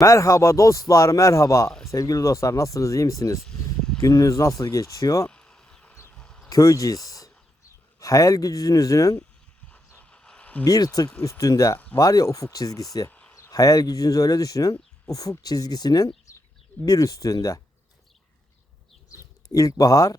Merhaba dostlar, merhaba. Sevgili dostlar nasılsınız, iyi misiniz? Gününüz nasıl geçiyor? Köyceğiz. Hayal gücünüzün bir tık üstünde var ya ufuk çizgisi. Hayal gücünüzü öyle düşünün. Ufuk çizgisinin bir üstünde. İlkbahar,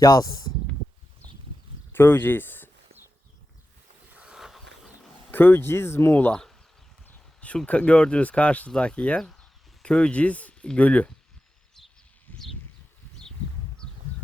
yaz. Köyceğiz. Köyceğiz Muğla. Şu gördüğünüz karşıdaki yer Köyceğiz Gölü.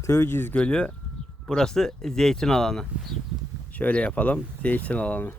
Köyceğiz Gölü. Burası zeytin alanı. Şöyle yapalım. Zeytin alanı.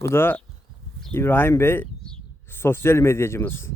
Bu da İbrahim Bey sosyal medyacımız.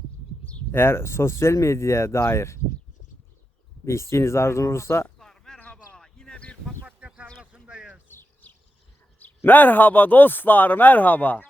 Eğer sosyal medyaya dair bir isteğiniz arzunuz olursa Merhaba. Yine bir papatya tarlasındayız. merhaba dostlar merhaba.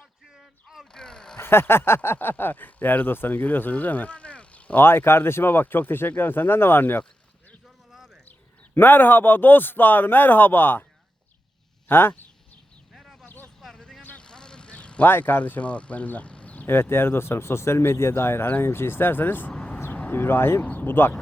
Değerli dostlarım görüyorsunuz değil mi? Ay kardeşime bak çok teşekkür ederim. Senden de var mı yok? Merhaba dostlar merhaba. Ha? Vay kardeşime bak benim de. Evet değerli dostlarım sosyal medyaya dair herhangi bir şey isterseniz İbrahim Budak.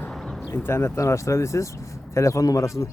internetten araştırabilirsiniz. Telefon numarasını.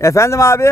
Efendim abi?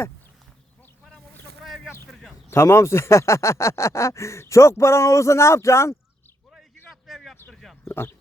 Çok param olursa buraya ev yaptıracağım. Tamam. çok paran olursa ne yapacaksın? Buraya iki katlı ev yaptıracağım.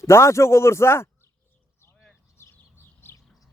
Daha çok olursa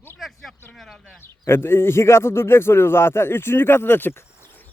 Dubleks yaptırım herhalde. e, iki katı dubleks oluyor zaten. Üçüncü katı da çık.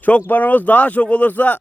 Çok paran olursa daha çok olursa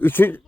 Üçün.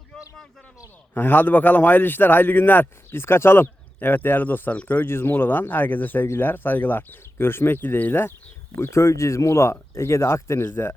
Hadi bakalım hayırlı işler, hayırlı günler. Biz kaçalım. Evet değerli dostlarım, Köyceğiz Muğla'dan herkese sevgiler, saygılar. Görüşmek dileğiyle. Bu Köyceğiz Muğla, Ege'de, Akdeniz'de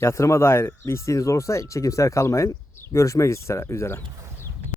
yatırıma dair bir isteğiniz olursa çekimser kalmayın. Görüşmek üzere.